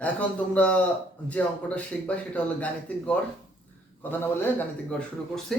এখন তোমরা যে অঙ্কটা শিখবা সেটা হলো গাণিতিক গড়। কথা না বলে গাণিতিক গড় শুরু করছি।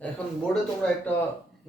এখন বোর্ডে তোমরা একটা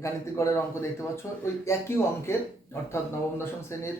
গাণিতিক গড়ের অঙ্ক দেখতে পাচ্ছ। ওই একই অঙ্কের, অর্থাৎ নবম, দশম শ্রেণির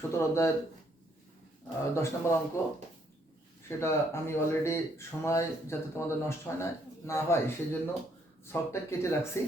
সতেরো অধ্যায়ের দশ নম্বর অঙ্ক। সেটা আমি অলরেডি সময় যাতে তোমাদের নষ্ট হয় না না হয় সেই জন্য শখটা কেটে রাখছি।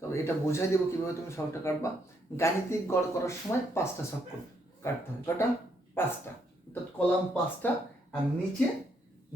তবে এটা বুঝাই দেবো কীভাবে তুমি শখটা কাটবা। গাণিতিক গড় করার সময় পাঁচটা শখ কাটতে হয়। কটা? পাঁচটা। অর্থাৎ কলাম পাঁচটা আর নিচে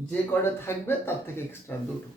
যে কটা থাকবে তার থেকে এক্সট্রা দুটো।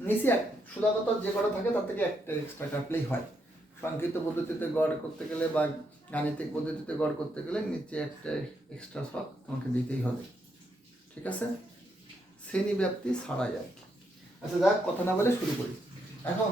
নিচে এক সুদাগত যে কটা থাকে তার থেকে একটা এক্সট্রা কাটলেই হয়। সংক্ষিপ্ত পদ্ধতিতে গড় করতে গেলে বা গাণিতিক পদ্ধতিতে গড় করতে গেলে নিচে একটা এক্সট্রা শখ তোমাকে দিতেই হবে। ঠিক আছে? শ্রেণি ব্যাপ্তি ছাড়াই আর কি। আচ্ছা যাক, কথা না বলে শুরু করি। এখন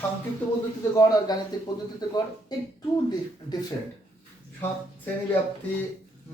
সংক্ষিপ্ত পদ্ধতিতে গড় আর গাণিতিক পদ্ধতিতে গড় একটু ডিফারেন্ট শ্রেণি ব্যাপ্তি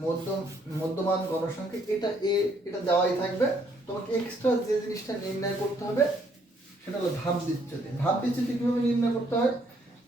মধ্যম, মধ্যমান গণসংখ্যা, এটা এ, এটা দেওয়াই থাকবে। তোমাকে এক্সট্রা যে জিনিসটা নির্ণয় করতে হবে, সেটা হলো ধাপ বিচ্যুতি। ধাপ বিচ্যুতি কীভাবে নির্ণয় করতে হয়?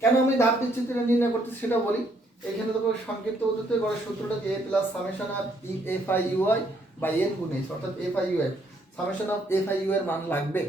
কেন আমি ধাপ বিচ্যুতিটা নির্ণয় করতেছি সেটা বলি। এখানে তো সংক্ষিপ্ত পদ্ধতিতে গড়ের সূত্রটা A plus summation of E F I U I বা এন গুণ এইচ অর্থাৎ F I U U I summation of F I U এর মান লাগবে।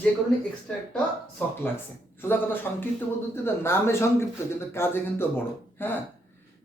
যে কারণে এক্সট্রা একটা শক লাগছে। সোজা কথা সংক্ষিপ্ত পদ্ধতিতে নামে সংক্ষিপ্ত, কিন্তু কাজে কিন্তু বড়। হ্যাঁ?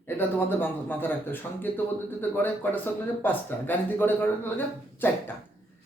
এটা তোমাদের মাথায় রাখতে হবে। সংক্ষিপ্ত পদ্ধতিতে গড়ে কটা শক লাগে? পাঁচটা। গাণিতিক গড়ে কটা লাগে? চারটা।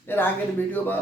এর আগের ভিডিও বা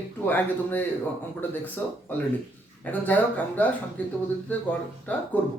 একটু আগে তোমরা এই অঙ্কটা দেখছ অলরেডি এখন যাই হোক, আমরা সংক্ষিপ্ত পদ্ধতিতে গড়টা করব।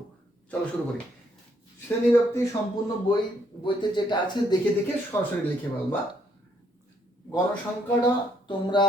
চলো শুরু করি। শ্রেণীব্যাপ্তি সম্পূর্ণ বই, বইতে যেটা আছে দেখে দেখে সরাসরি লিখে বলবা গণসংখ্যাটা তোমরা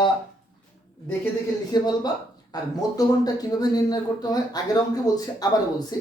দেখে দেখে লিখে বলবা আর মধ্যমানটা কীভাবে নির্ণয় করতে হয়? আগের অঙ্কে বলছি, আবার বলছি।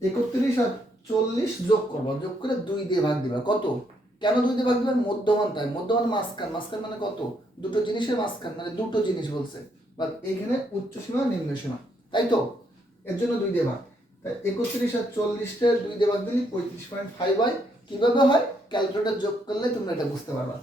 একত্রিশ আর চল্লিশ যোগ করবা, যোগ করে দুই দিয়ে ভাগ দিবা। কত? কেন দুই দিয়ে ভাগ দিবা? মধ্যমান তাই, মধ্যমান মাঝখান। মাঝখান মানে কত? দুটো জিনিসের মাঝখান মানে দুটো জিনিস বলছে। বা এইখানে উচ্চ সীমা, নিম্ন সীমা, তাই তো? এর জন্য দুই দিয়ে ভাগ। তাই একত্রিশ আর চল্লিশটা দুই দিয়ে ভাগ দিলি পঁয়ত্রিশ পয়েন্ট ফাইভ হয় কীভাবে হয়? ক্যালকুলেটার যোগ করলে তোমরা এটা বুঝতে পারবা।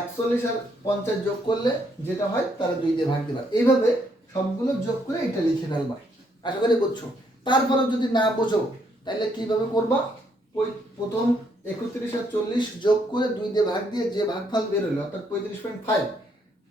একচল্লিশ আর পঞ্চাশ যোগ করলে যেটা হয়, তারা দুই দিয়ে ভাগ দিবা। এইভাবে সবগুলো যোগ করে এটা লিখে ফেলবা। আশা করি বুঝছ? তারপরেও যদি না বোঝো তাহলে কীভাবে করবা? ওই প্রথম একত্রিশ আর চল্লিশ যোগ করে দুই দিয়ে ভাগ দিয়ে যে ভাগফল বের হলো, অর্থাৎ পঁয়ত্রিশ পয়েন্ট ফাইভ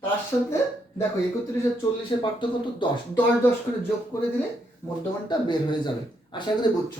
তার সাথে দেখো একত্রিশ আর চল্লিশের পার্থক্য তো দশ দশ দশ করে যোগ করে দিলে মধ্যমানটা বের হয়ে যাবে। আশা করি বুঝছ?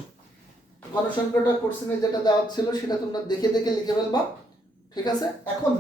গণসংখ্যাটা কোশ্চেনে যেটা দেওয়া ছিল সেটা তোমরা দেখে দেখে লিখে ফেলবা, ঠিক আছে? এখন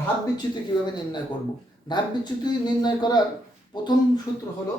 ধাপ বিচ্যুতি কীভাবে নির্ণয় করব? ধাপ বিচ্যুতি নির্ণয় করার প্রথম সূত্র হলো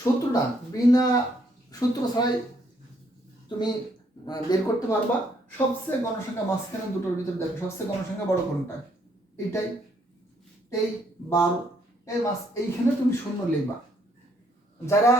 সূত্রটা বিনা সূত্র ছাড়াই তুমি বের করতে পারবা। সবচেয়ে গণসংখ্যা মাঝখানে দুটোর ভিতরে দেখো, সবচেয়ে গণসংখ্যা বড় কোনটা? এটাই এই বারো, এই মাস, এইখানে তুমি শূন্য লিখবা। যারা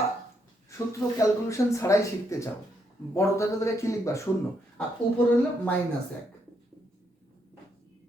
সূত্র ক্যালকুলেশন ছাড়াই শিখতে চাও, বড় দাগের জায়গায় কি লিখবা? শূন্য। আর উপরে হলো মাইনাস এক।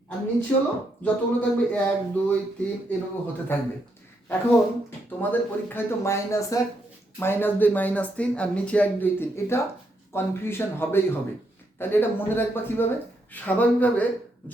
আর নিচে হলো যতগুলো থাকবে, এক, দুই, তিন, এভাবে হতে থাকবে। এখন তোমাদের পরীক্ষায় তো মাইনাস এক মাইনাস দুই মাইনাস তিন, আর নিচে এক, দুই, তিন। এটা কনফিউশন হবেই হবে। তাহলে এটা মনে রাখবা কীভাবে? স্বাভাবিকভাবে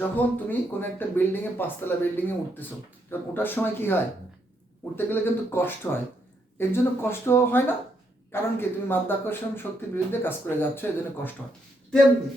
যখন তুমি কোনো একটা বিল্ডিংয়ে পাঁচতলা বিল্ডিংয়ে উঠতেছো তখন ওঠার সময় কি হয়? উঠতে গেলে কিন্তু কষ্ট হয়। এর জন্য কষ্ট হয় না? কারণ কি? তুমি মাধ্যাকর্ষণ শক্তির বিরুদ্ধে কাজ করে যাচ্ছ, এর জন্য কষ্ট হয়। তেমনি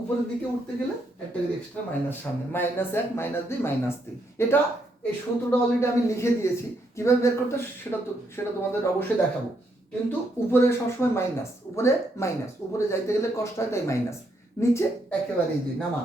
উপরের দিকে উঠতে গেলে একটা করে এক্সট্রা মাইনাস সামনে মাইনাস এক মাইনাস দুই মাইনাস তিন। এটা এই সূত্রটা অলরেডি আমি লিখে দিয়েছি। কীভাবে বের করতে সেটা তো, সেটা তোমাদের অবশ্যই দেখাবো। কিন্তু উপরে সবসময় মাইনাস উপরে মাইনাস উপরে যাইতে গেলে কষ্ট হয়, তাই মাইনাস নিচে একেবারে ইজি নামা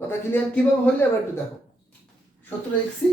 কথা ক্লিয়ার কীভাবে হইলে? এবার একটু দেখো। সূত্র এক্সি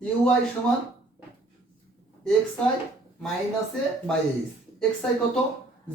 ইউআই সমান এক্স আই মাইনাসে বাই এইচ এক্স আই কত?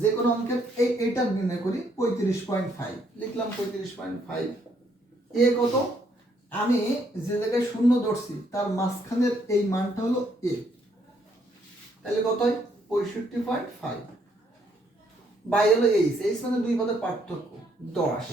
যে কোনো অঙ্কের এই এইটা নির্ণয় করি, পঁয়ত্রিশ পয়েন্ট ফাইভ লিখলাম পঁয়ত্রিশ পয়েন্ট ফাইভ এ কত? আমি যে জায়গায় শূন্য ধরছি, তার মাঝখানের এই মানটা হলো এ তাহলে কত হয়? পঁয়ষট্টি পয়েন্ট ফাইভ বাই হলো এইচ এইচ মানে দুই পদের পার্থক্য, দশ।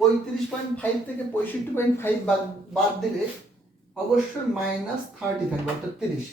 পঁয়ত্রিশ পয়েন্ট ফাইভ থেকে পঁয়ষট্টি পয়েন্ট ফাইভ বাদ বাদ দিলে অবশ্যই মাইনাস থার্টি থাকবে, অর্থাৎ তিরিশ।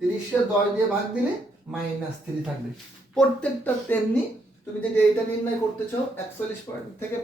তিরিশে দশ দিয়ে ভাগ দিলে মাইনাস থ্রি থাকবে। প্রত্যেকটা তেমনি তুমি যদি এইটা নির্ণয় করতে চাও, একচল্লিশ পয়েন্ট থেকে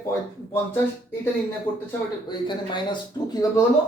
পঞ্চাশ, এইটা নির্ণয় করতে চাও, এটা এখানে মাইনাস টু কীভাবে হলো?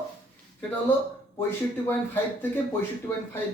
সেটা হলো পঁয়ষট্টি পয়েন্ট ফাইভ থেকে পঁয়ষট্টি পয়েন্ট ফাইভ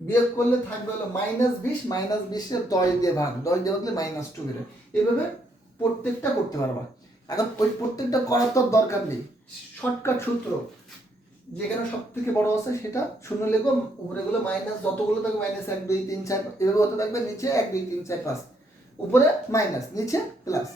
বিয়োগ করলে থাকবে হলো মাইনাস বিশ মাইনাস বিশের দশ দিয়ে ভাগ। দশ দিয়ে ভাগলে মাইনাস টু বেরোয়। এভাবে প্রত্যেকটা করতে পারবা। এখন ওই প্রত্যেকটা করার তো দরকার নেই। শর্টকাট সূত্র। যেখানে সব থেকে বড় আছে সেটা শূন্য লেখো, উপরে গুলো মাইনাস যতগুলো থাকবে মাইনাস এক, দুই, তিন, চার, এভাবে হতে থাকবে? নিচে এক, দুই, তিন, চার, পাঁচ। উপরে মাইনাস নিচে প্লাস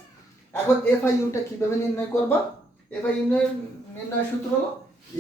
এখন এফ আই ইউটা কীভাবে নির্ণয় করবা? এফ আই নির্ণয় সূত্র হলো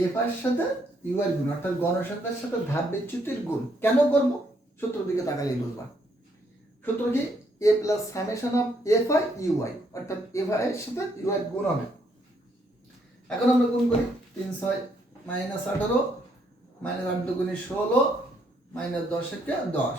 এফ সাথে ইউ এর গুণ, অর্থাৎ গণসংখ্যার সাথে ধাপ বিচ্যুতির গুণ। কেন করব? সূত্র দিকে তাকালে বুঝবা। সূত্র কি? A plus summation of F I U I অর্থাৎ এফ আই এর সাথে ইউ আই গুণ হবে। এখন আমরা গুণ করি তিন ছয় মাইনাস আঠারো মাইনাস আট দুগুণে ষোলো মাইনাস দশ একে দশ।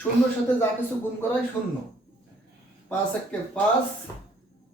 শূন্যর সাথে যা কিছু গুণ করা হয় শূন্য। পাঁচ একে পাঁচ,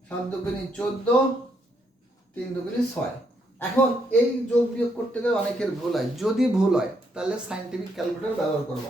সাত দুগুণে চোদ্দ, তিন দুগুণে ছয়। এখন এই যোগ বিয়োগ করতে গেলে অনেকের ভুল হয়। যদি ভুল হয়, তাহলে সাইন্টিফিক ক্যালকুলেটর ব্যবহার করব।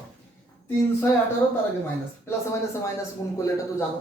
তিন ছয় আঠারো তার আগে মাইনাস প্লাস মাইনাসে মাইনাস গুণ করলে এটা তো জানো।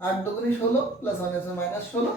আট দুগুণে ষোলো প্লাস মাইনাসে মাইনাস ষোলো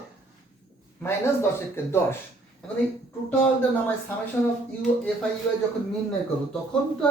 মাইনাস দশ একে দশ। এখন এই টোটাল টোটালটা নামায় summation of U F I U যখন নির্ণয় করব তখন তো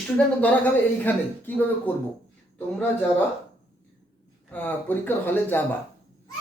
স্টুডেন্ট ধরা খাবে এইখানে কীভাবে করব? তোমরা যারা পরীক্ষার হলে যাবা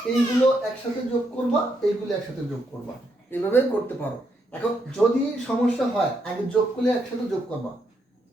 এইগুলো একসাথে যোগ করবা, এইগুলো একসাথে যোগ করবা। এইভাবে করতে পারো। এখন যদি সমস্যা হয়, আগে যোগ করলে একসাথে যোগ করবা।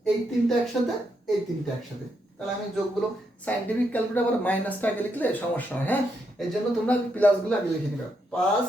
এই তিনটা একসাথে, এই তিনটা একসাথে। তাহলে আমি যোগগুলো সাইন্টিফিক ক্যালকুলেটর আবার মাইনাসটা আগে লিখলে সমস্যা হয় হ্যাঁ? এর জন্য তোমরা প্লাসগুলো আগে লিখে নিবে। পাঁচ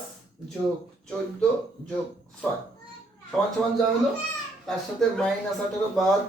যোগ চোদ্দ যোগ ছয়। সমান সমান যা হলো, তার সাথে মাইনাস আঠেরো বাদ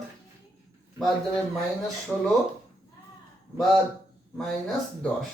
বাদ যাবে মাইনাস ষোলো, বাদ মাইনাস দশ।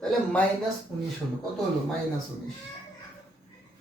তাহলে মাইনাস উনিশ হলো। কত হলো? মাইনাস উনিশ।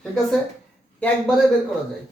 ঠিক আছে? একবারে বের করা যায়।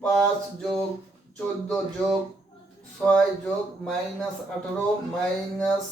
পাঁচ যোগ চোদ্দ যোগ ছয় যোগ মাইনাস আঠারো মাইনাস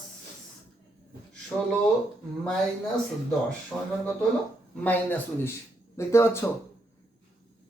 ষোলো মাইনাস দশ। সমান কত হলো? মাইনাস উনিশ। দেখতে পাচ্ছ?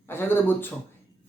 আশা করে বুঝছ।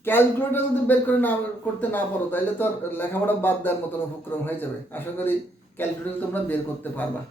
ক্যালকুলেটর যদি বের করে না, করতে না পারো, তাহলে তো আর লেখাপড়া বাদ দেওয়ার মতন উপক্রম হয়ে যাবে। আশা করি ক্যালকুলেটর তোমরা বের করতে পারবা।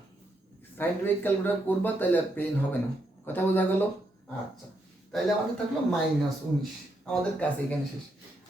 সাইন্টিফিক ক্যালকুলেটর করবা তাহলে আর পেইন হবে না। কথা বোঝা গেল? আচ্ছা। তাইলে আমাদের থাকল মাইনাস উনিশ। আমাদের কাছে এখানে শেষ।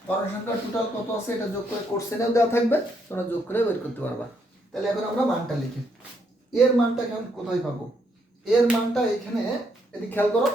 গণসংখ্যা টোটাল কত আছে এটা যোগ করে কোর্সেনেও দেওয়া থাকবে, তোমরা যোগ করে বের করতে পারবা। তাহলে এখন আমরা মানটা লিখি। এর মানটা কেমন কোথায় পাবো? এর মানটা এখানে, এদিকে খেয়াল করো,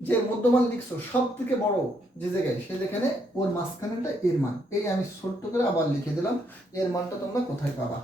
যে মধ্যমান লিখছো সব থেকে বড় যে জায়গায়, সে যেখানে, ওর মাঝখানেটা এর মান। এই আমি ছোট্ট করে আবার লিখে দিলাম, এর মানটা তোমরা কোথায় পাবা?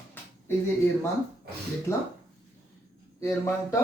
এই যে এর মান লিখলাম এর মানটা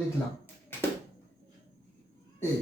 লিখলাম। এ,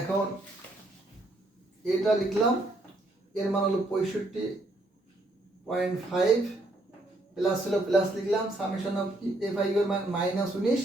এখন এটা লিখলাম, এর মান হলো পঁয়ষট্টি পয়েন্ট ফাইভ, প্লাস হলো প্লাস লিখলাম, সামেশন অফ এফ আই এর মান মাইনাস উনিশ,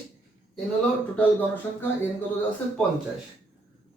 এন হলো টোটাল গণসংখ্যা এন কত আছে? পঞ্চাশ।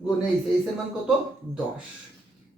গুণ এইচ এইচ এর মান কত? দশ।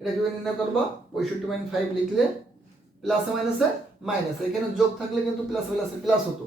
এটা কীভাবে নির্ণয় করব? পঁয়ষট্টি পয়েন্ট ফাইভ লিখলে, প্লাস মাইনাসে মাইনাস। এখানে যোগ থাকলে কিন্তু প্লাস প্লাসে প্লাস হতো।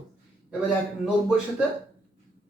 এবারে এক নব্বইয়ের সাথে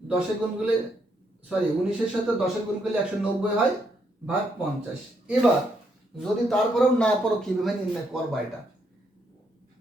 দশের গুণ সরি উনিশের সাথে দশের গুণ একশো নব্বই হয়, ভাগ পঞ্চাশ। এবার যদি তারপরেও না পারো কীভাবে নির্ণয় করবা এটা?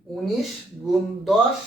উনিশ গুণ দশ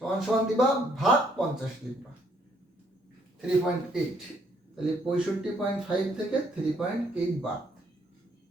সমান সমান দিবা, ভাগ পঞ্চাশ লিখবা। থ্রি পয়েন্ট এইট তাহলে পঁয়ষট্টি পয়েন্ট ফাইভ থেকে থ্রি পয়েন্ট এইট বাদ।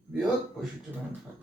বিয়োগ পঁয়ষট্টি পয়েন্ট ফাইভ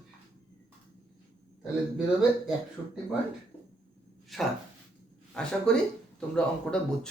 তাহলে বেরোবে একষট্টি পয়েন্ট সাত। আশা করি তোমরা অঙ্কটা বুঝছ।